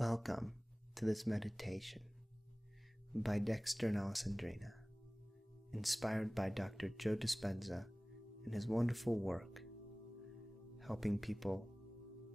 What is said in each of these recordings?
Welcome to this meditation by Dexter and Alessandrina, inspired by Dr. Joe Dispenza and his wonderful work helping people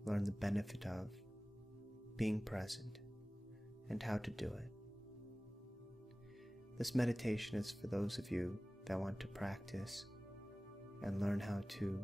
learn the benefit of being present and how to do it. This meditation is for those of you that want to practice and learn how to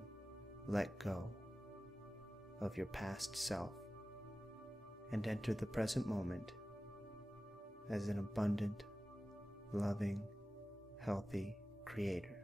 let go of your past self and enter the present moment as an abundant, loving, healthy creator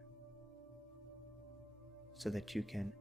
so that you can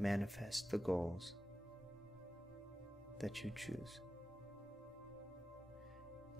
manifest the goals that you choose.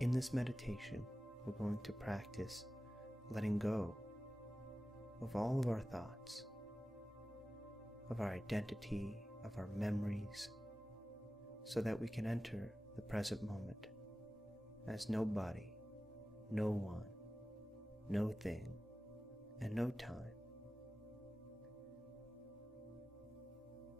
In this meditation, we're going to practice letting go of all of our thoughts, of our identity, of our memories, so that we can enter the present moment as nobody, no one, no thing, and no time.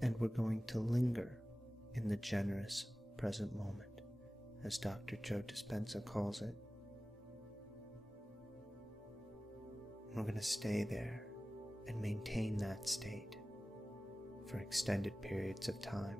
And we're going to linger in the generous present moment, as Dr. Joe Dispenza calls it. We're going to stay there and maintain that state for extended periods of time.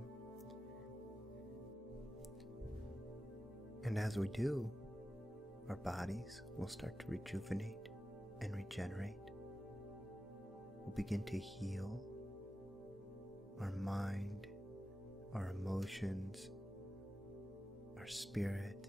And as we do, our bodies will start to rejuvenate and regenerate. We'll begin to heal. Our mind, our emotions, our spirit,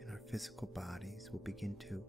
and our physical bodies will begin to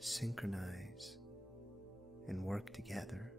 synchronize and work together.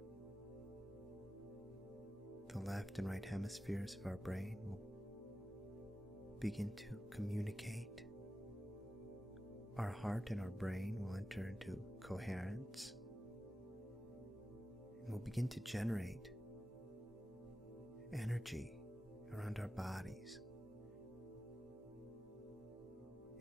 The left and right hemispheres of our brain will begin to communicate. Our heart and our brain will enter into coherence and will begin to generate energy around our bodies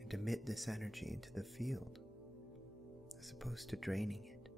and emit this energy into the field as opposed to draining it.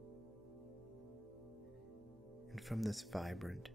And from this vibrant,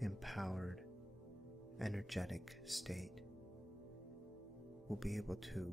empowered, energetic state, will be able to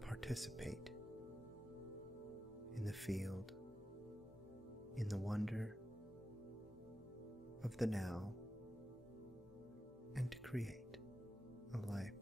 participate in the field, in the wonder of the now, and to create a life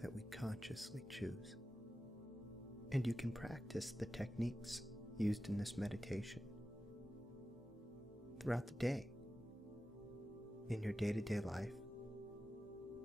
that we consciously choose. And you can practice the techniques used in this meditation throughout the day, in your day to day life,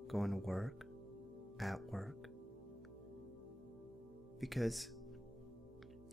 going to work, at work. Because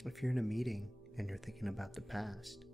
if you're in a meeting and you're thinking about the past,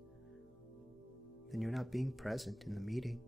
then you're not being present in the meeting.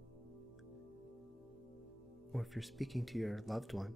Or if you're speaking to your loved one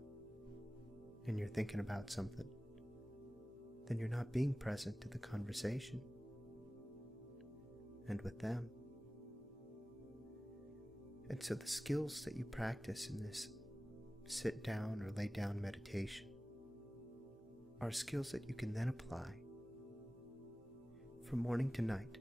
and you're thinking about something, then you're not being present to the conversation and with them. And so the skills that you practice in this sit down or lay down meditation are skills that you can then apply from morning to night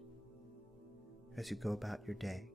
as you go about your day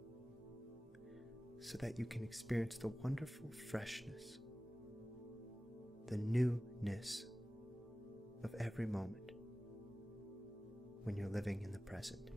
so that you can experience the wonderful freshness, the newness of every moment when you're living in the present.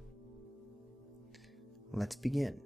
Let's begin.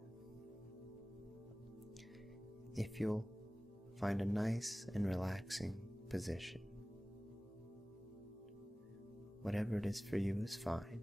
If you'll find a nice and relaxing position. Whatever it is for you is fine.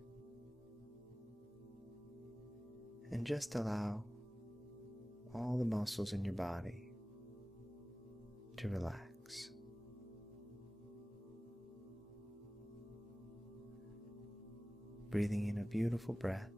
And just allow all the muscles in your body to relax. Breathing in a beautiful breath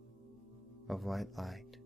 of white light,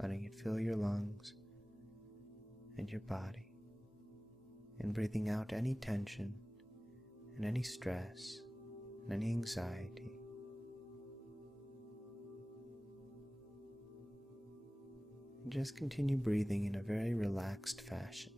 letting it fill your lungs and your body, and breathing out any tension and any stress and any anxiety. And just continue breathing in a very relaxed fashion.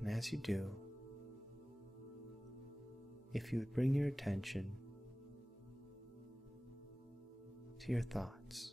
And as you do, if you would bring your attention to your thoughts,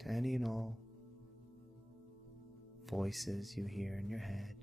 to any and all voices you hear in your head,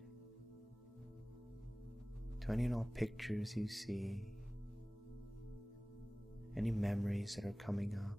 to any and all pictures you see, any memories that are coming up,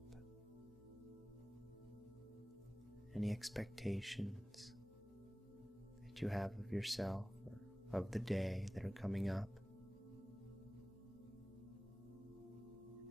any expectations that you have of yourself of the day that are coming up.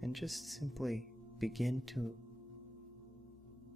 And just simply begin to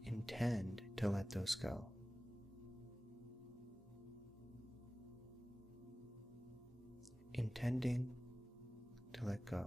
intend to let those go. Intending to let go.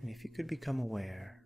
And if you could become aware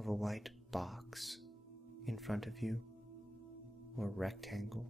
of a white box in front of you or rectangle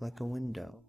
like a window.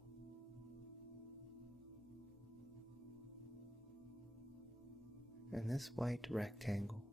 And this white rectangle,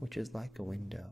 which is like a window,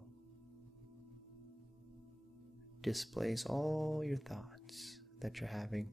displays all your thoughts that you're having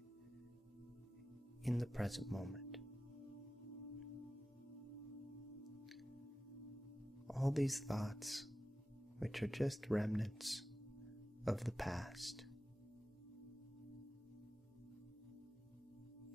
in the present moment. All these thoughts, which are just remnants of the past.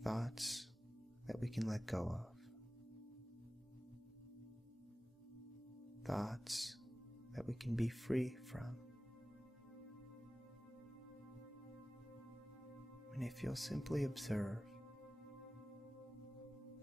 Thoughts that we can let go of. Thoughts that we can be free from. And if you'll simply observe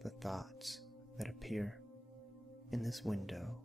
the thoughts that appear in this window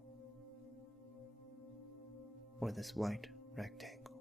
or this white rectangle.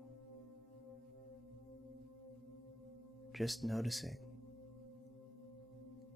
Just noticing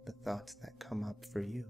the thoughts that come up for you.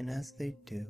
And as they do,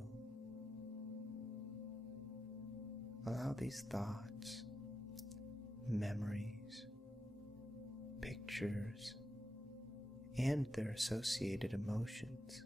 allow these thoughts, memories, pictures, and their associated emotions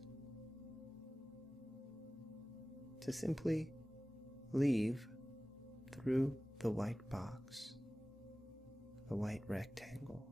to simply leave through the white box, the white rectangle,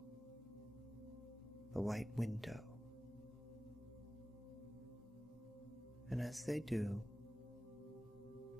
the white window. And as they do,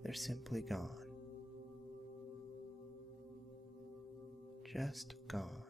they're simply gone. Just gone.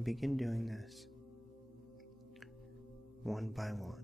And begin doing this one by one.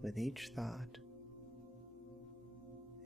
With each thought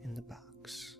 in the box.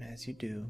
And as you do,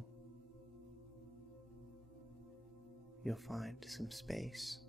you'll find some space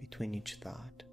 between each thought.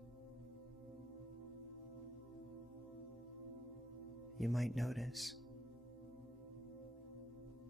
You might notice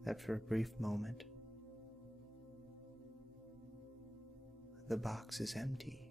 that for a brief moment, the box is empty.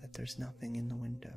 That there's nothing in the window.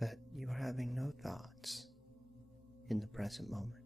That you are having no thoughts in the present moment.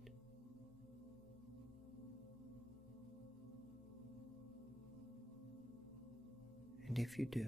And if you do,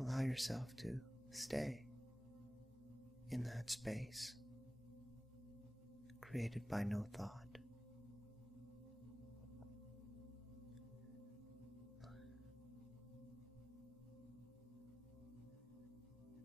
allow yourself to stay in that space created by no thought.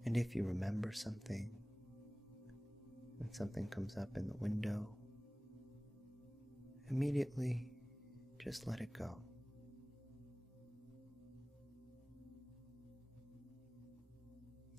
And if you remember something and something comes up in the window, immediately just let it go.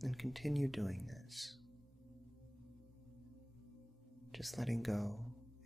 And continue doing this. Just letting go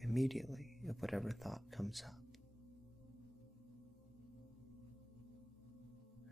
immediately of whatever thought comes up.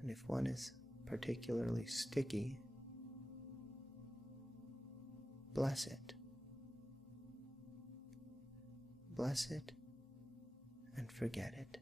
And if one is particularly sticky, bless it. Bless it and forget it.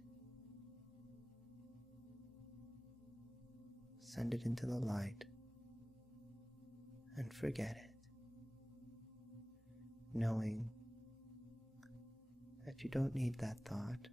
Send it into the light and forget it, knowing that you don't need that thought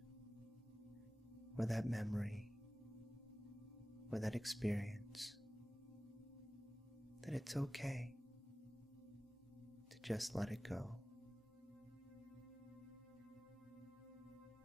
or that memory or that experience, that it's okay to just let it go.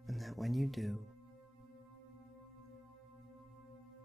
And that when you do,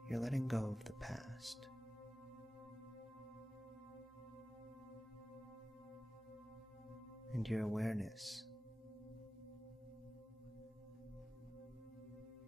you're letting go of the past. And your awareness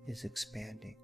is expanding.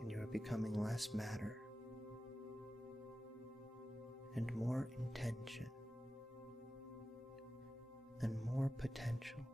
And you are becoming less matter and more intention and more potential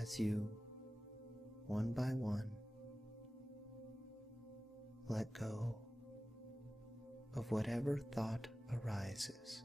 as you, one by one, let go of whatever thought arises,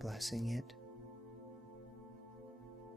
blessing it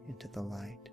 into the light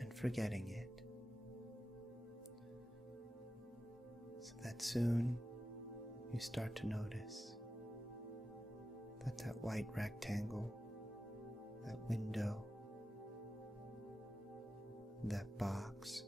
and forgetting it, so that soon you start to notice that that white rectangle, that window, that box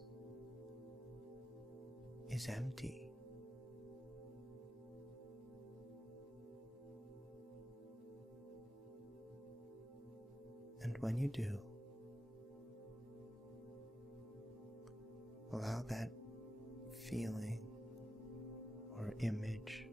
is empty. And when you do, allow that feeling or image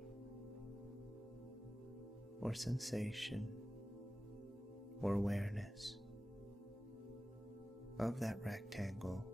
or sensation or awareness of that rectangle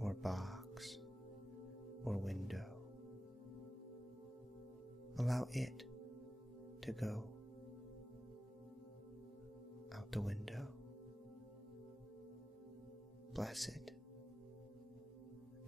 or box or window. Allow it to go out the window. Bless it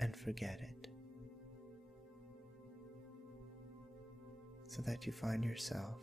and forget it so that you find yourself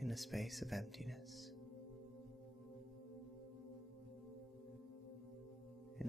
in a space of emptiness.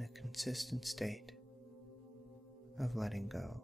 A consistent state of letting go,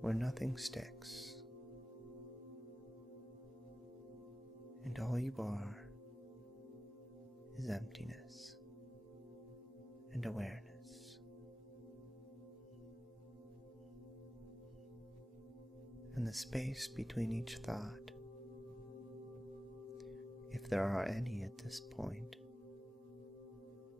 where nothing sticks, and all you are is emptiness and awareness. And the space between each thought, if there are any at this point,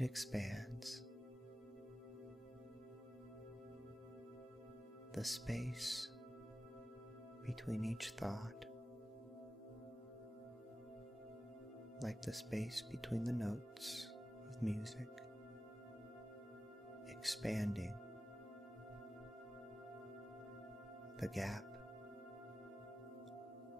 it expands. The space between each thought, like the space between the notes of music, expanding the gap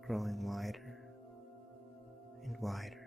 growing wider and wider.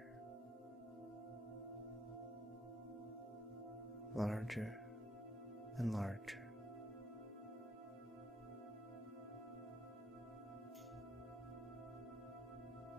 Larger and larger.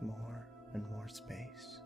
More and more space.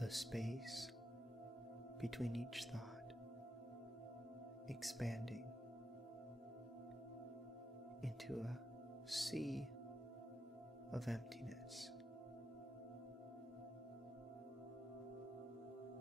The space between each thought expanding into a sea of emptiness.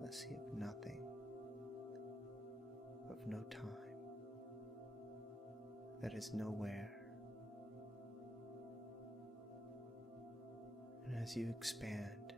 Sea of nothing, of no time, that is nowhere. And as you expand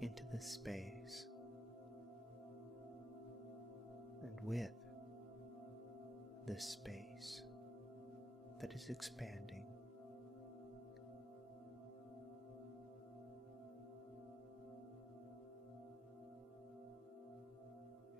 into this space, and with this space that is expanding,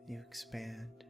you expand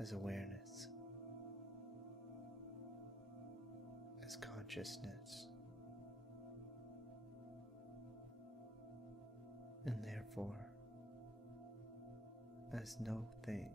as awareness, as consciousness. And therefore, as no thing,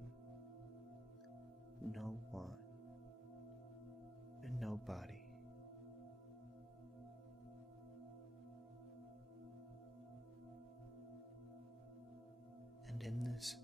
no one, and nobody. In this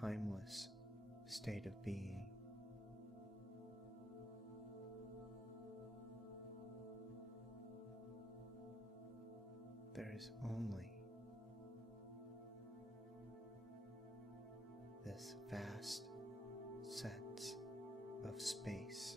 timeless state of being, there is only this vast sense of space.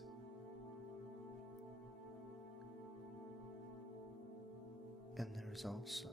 And there is also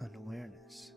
an awareness,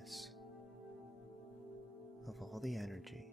awareness of all the energy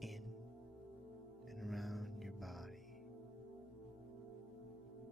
in and around your body,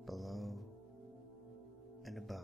below and above.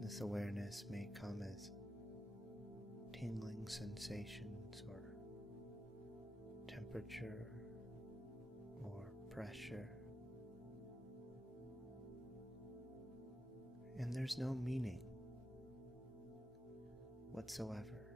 This awareness may come as tingling sensations or temperature or pressure. And there's no meaning whatsoever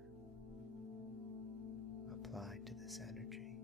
applied to this energy.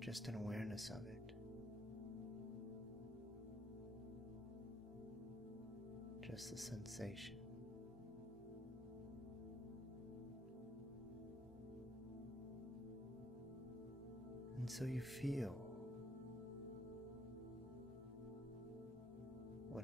Just an awareness of it. Just the sensation. And so you feel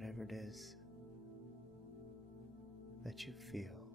whatever it is that you feel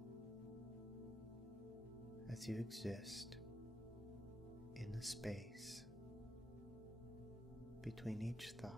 as you exist in the space between each thought.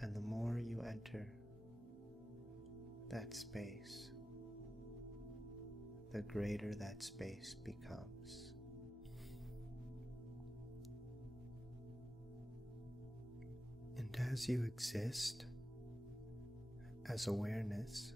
And the more you enter that space, the greater that space becomes. As you exist as awareness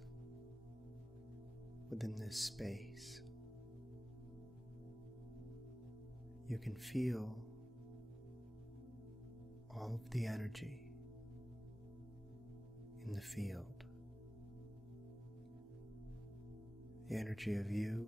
within this space, you can feel all of the energy in the field. The energy of you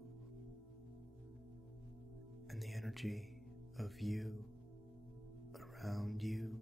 and the energy of you around you.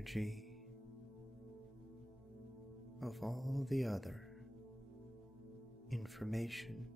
Energy of all the other information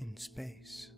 in space.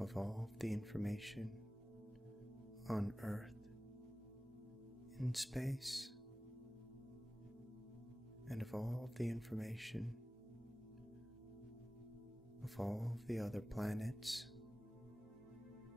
Of all the information on Earth in space, and of all the information of all the other planets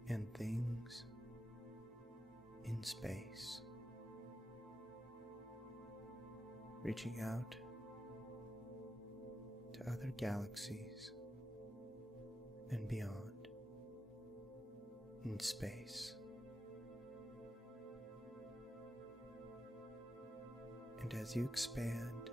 and things in space, reaching out to other galaxies and beyond in space. And as you expand,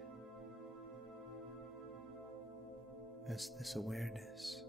as this awareness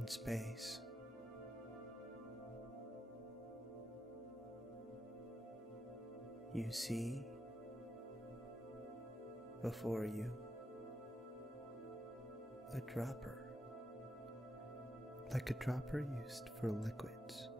in space you see before you a dropper, like a dropper used for liquids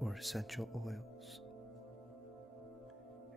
or essential oils.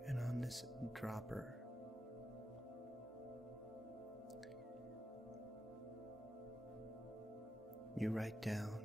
And on this dropper, you write down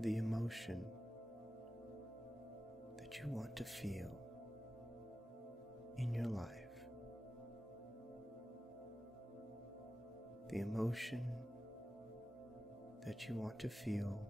the emotion that you want to feel in your life. The emotion that you want to feel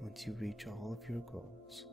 once you reach all of your goals.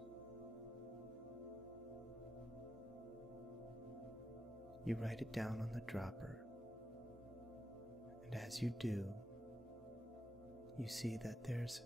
you write it down on the dropper. And as you do, you see that there's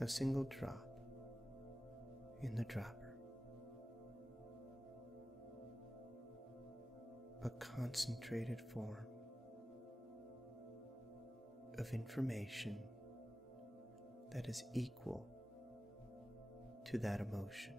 a single drop in the dropper. A concentrated form of information that is equal to that emotion,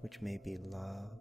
which may be love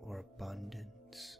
or abundance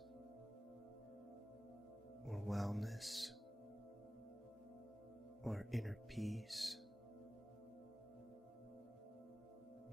or wellness or inner peace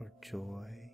or joy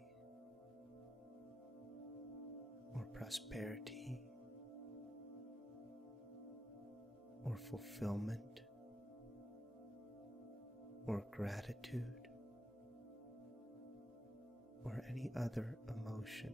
or prosperity or fulfillment or gratitude or any other emotion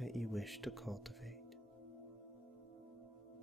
that you wish to cultivate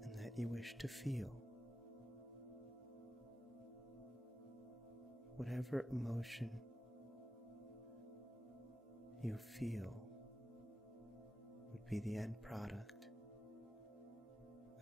and that you wish to feel. Whatever emotion you feel would be the end product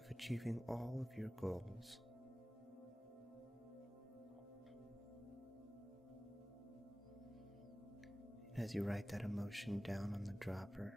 of achieving all of your goals. And as you write that emotion down on the dropper,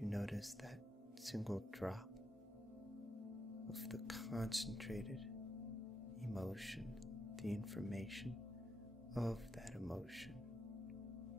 you notice that single drop of the concentrated emotion, the information of that emotion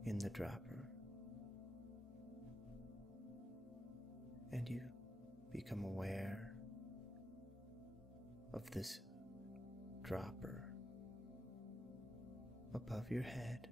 in the dropper. And you become aware of this dropper above your head.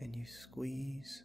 And you squeeze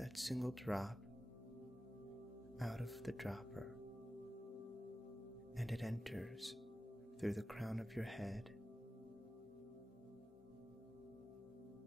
that single drop out of the dropper, and it enters through the crown of your head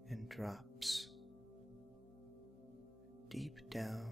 and drops deep down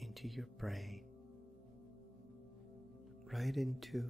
into your brain, right into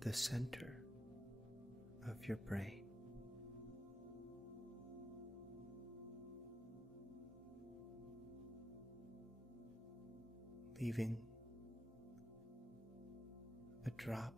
the center of your brain. Leaving drop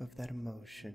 of that emotion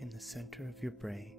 in the center of your brain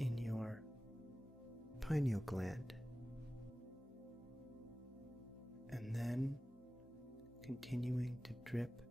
in your pineal gland. And then continuing to drip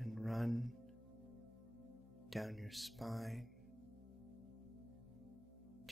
and run down your spine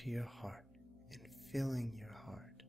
to your heart and filling your heart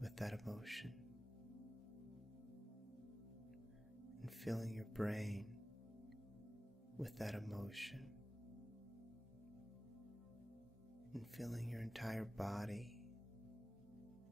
with that emotion. And filling your brain with that emotion. And filling your entire body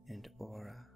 and aura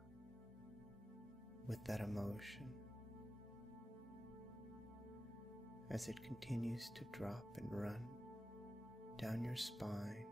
with that emotion. As it continues to drop and run down your spine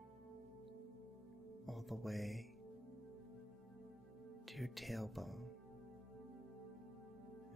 all the way to your tailbone.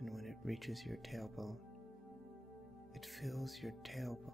And when it reaches your tailbone, it fills your tailbone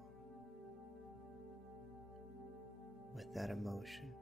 with that emotion,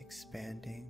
expanding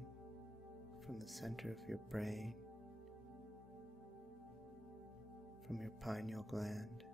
from the center of your brain, from your pineal gland,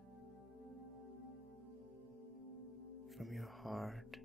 from your heart,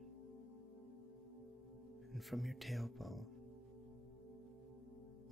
and from your tailbone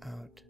out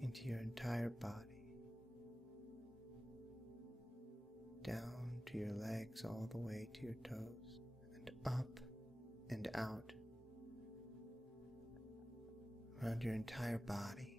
into your entire body. down to your legs all the way to your toes, and up and out around your entire body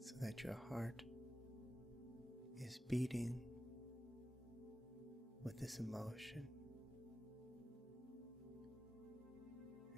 so that your heart is beating with this emotion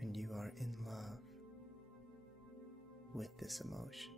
and you are in love with this emotion.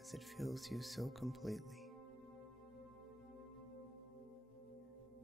as it fills you so completely.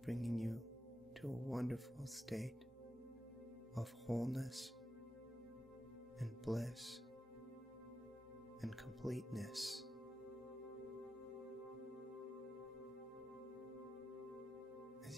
bringing you to a wonderful state of wholeness and bliss and completeness.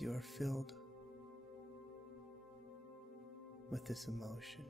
You are filled with this emotion.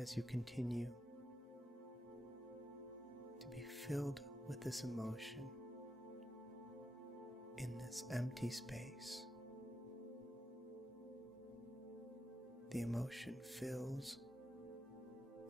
as you continue to be filled with this emotion in this empty space. The emotion fills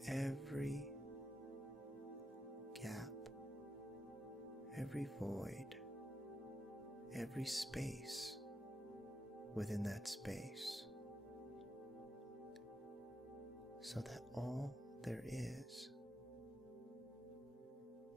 every gap, every void, every space within that space so that all there is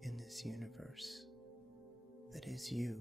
in this universe that is you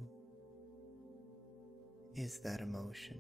is that emotion.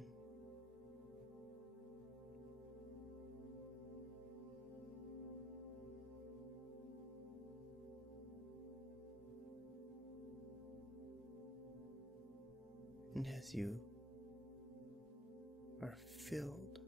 And as you are filled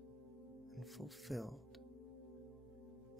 and fulfilled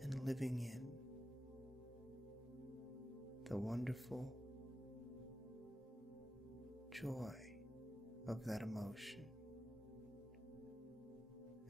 and living in the wonderful joy of that emotion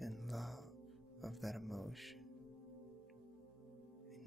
and love of that emotion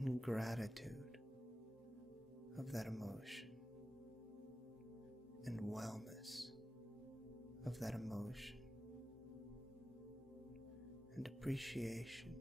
and gratitude of that emotion and wellness of that emotion and appreciation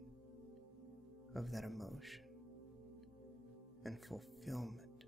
of that emotion and fulfillment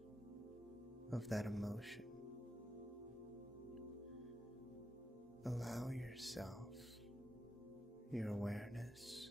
of that emotion. Allow yourself, your awareness,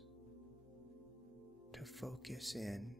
to focus in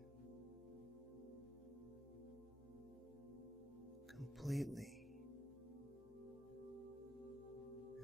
completely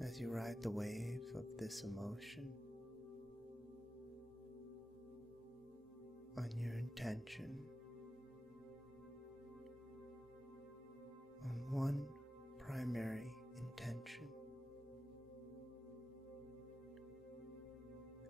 as you ride the wave of this emotion. on your intention, on one primary intention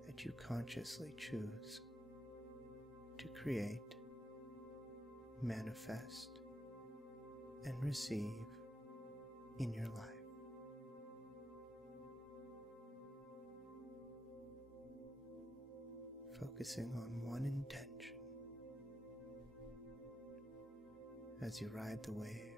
that you consciously choose to create, manifest, and receive in your life. Focusing on one intention as you ride the wave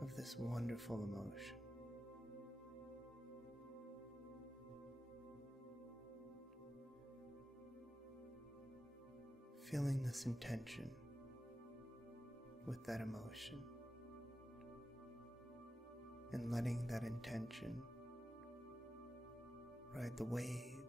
of this wonderful emotion. Feeling this intention with that emotion and letting that intention ride the waves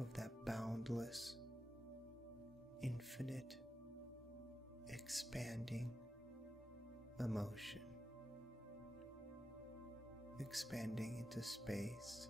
of that boundless, infinite, expanding emotion, expanding into space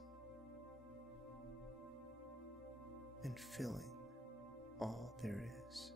and filling all there is.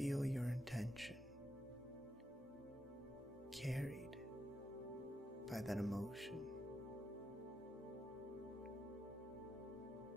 Feel your intention carried by that emotion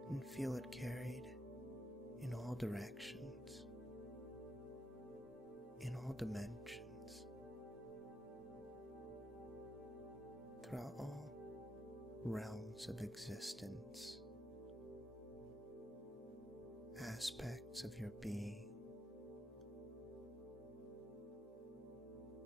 and feel it carried in all directions, in all dimensions, throughout all realms of existence, aspects of your being.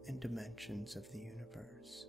And dimensions of the universe.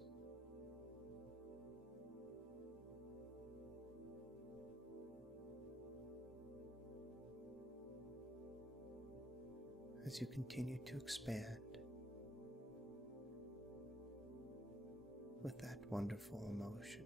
as you continue to expand with that wonderful emotion.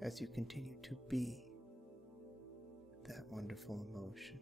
As you continue to be that wonderful emotion.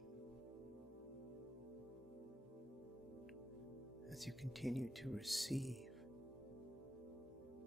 As you continue to receive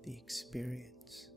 the experience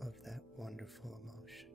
of that wonderful emotion.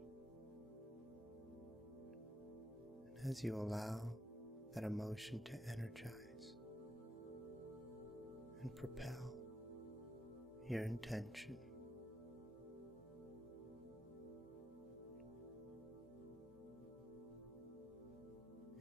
And as you allow that emotion to energize and propel your intention.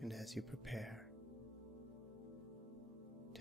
And as you prepare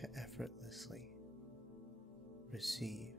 to effortlessly receive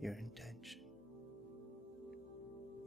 your intention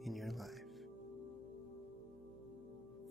in your life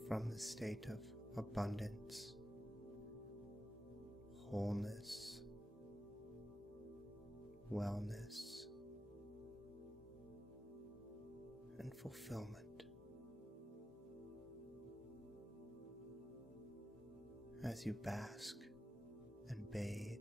from the state of abundance, wholeness, wellness, and fulfillment. As you bask and bathe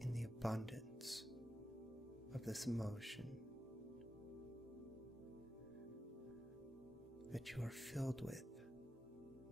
in the abundance of this emotion that you are filled with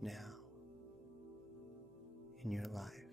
now in your life.